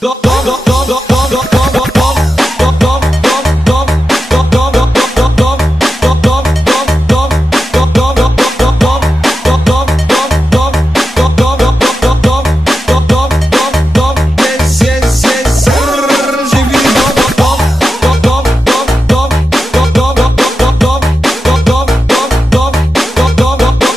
Dom, dom, dom, dom, dom, dom, dom.